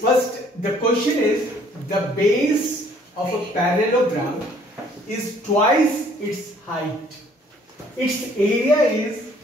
first the question is the base of a parallelogram is twice its height. Its area is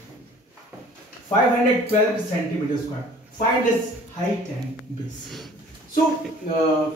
512 centimeters square. Find its height and base. So, uh,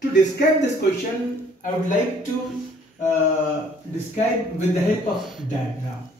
to describe this question, I would like to uh, describe with the help of diagram.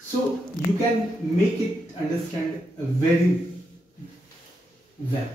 So, you can make it understand very well.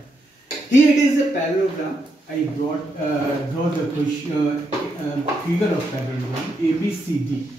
Here it is a parallelogram. I brought uh, draw the question, uh, figure of parallelogram A, B, C, D.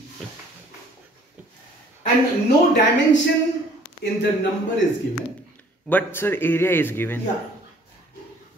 And no dimension in the number is given. But sir, area is given. Yeah.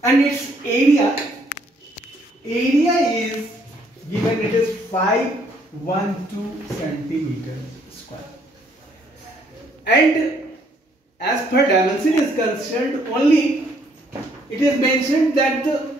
And its area, area is given it is 512 centimeters square. And as per dimension is concerned, only it is mentioned that the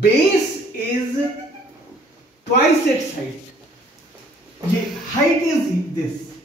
base is twice its height. The height is this.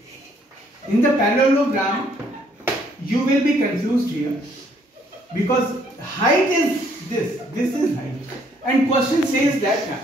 In the parallelogram, you will be confused here because height is this. This is height. And question says that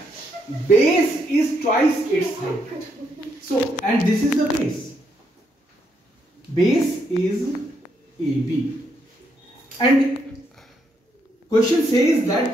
base is twice its height. So, and this is the base. Base is AB. And question says that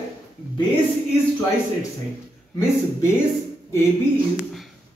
base is twice its height. Means base AB is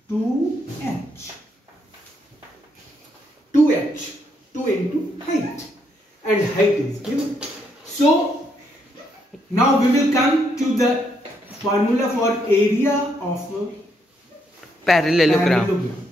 2h. 2h. 2 into height. And height is given. So, now we will come to the formula for area of a Parallelogram. parallelogram.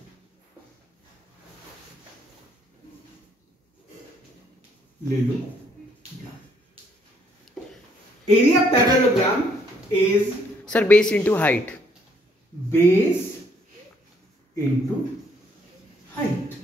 ले लो area parallelogram is Sir, base into height. base into height.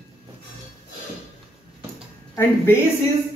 And base is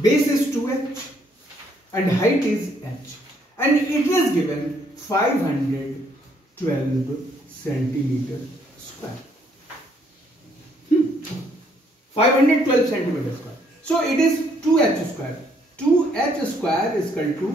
base is 2h and height is h. And it is given 512 centimeter square. Hmm. 512 centimeter square. So it is 2h square 2h square is equal to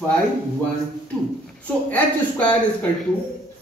512 so h square is equal to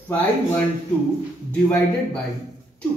512 divided by 2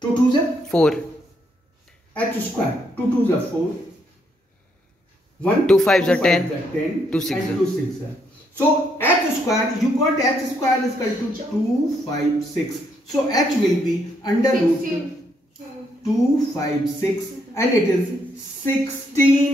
2 2 is 4. h square 2 2 is 4 1 Two fives are 10, 10 two six and are- 2 6 are. so h square you got h square is equal to 256 so h will be under root 256 and it is 16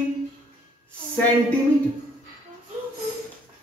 centimeter.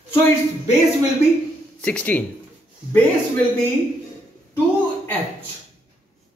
So its base will be 16. base will be 2h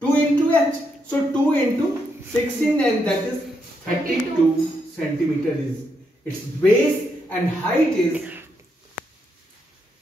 2 into h. So 2 into 16 and that is 32 centimeter is its base and height is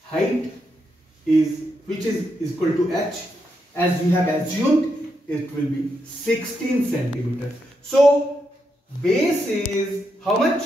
height is which is, is equal to h. As we have assumed it will be 16 centimeter. So base is how much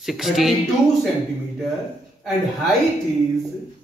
16. 32 centimeter and height is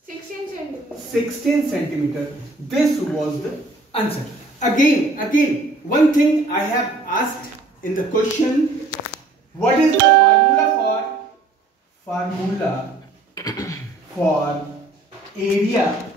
16 centimeters. 16 centimeter. This was the answer. Again, again, one thing I have asked in the question, what is the formula for formula for area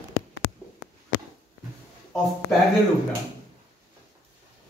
of parallelogram?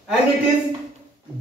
And it is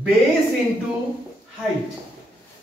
base into height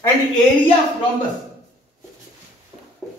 and area of rhombus.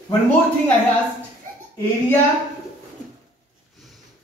One more thing I asked, area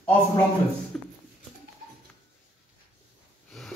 of rhombus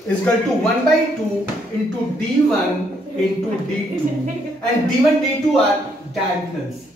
is equal to 1 by 2 into d1 into d2 and d1 d2 are diagonals.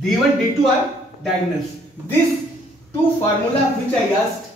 d1 d2 are diagonals. This two formula which I asked,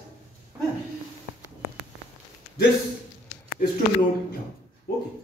huh, this is to note down. Okay.